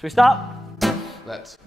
Should we start? Let's.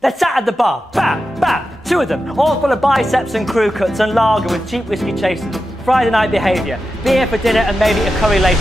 They're sat at the bar, bam, bam, two of them, all full of biceps and crew cuts and lager with cheap whiskey chasers. Friday night behaviour, beer for dinner and maybe a curry later.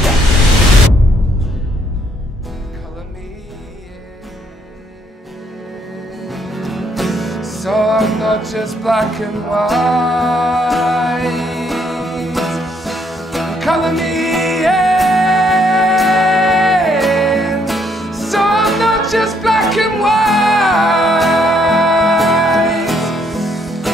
Color me in. So I'm not just black and white. Color me just black and white.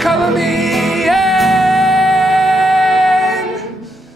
Color me in.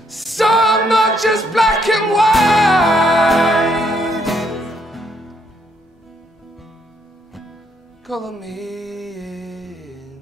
So I'm not just black and white. Color me in.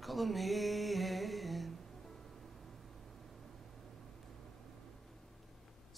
Color me in.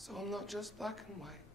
So I'm not just black and white.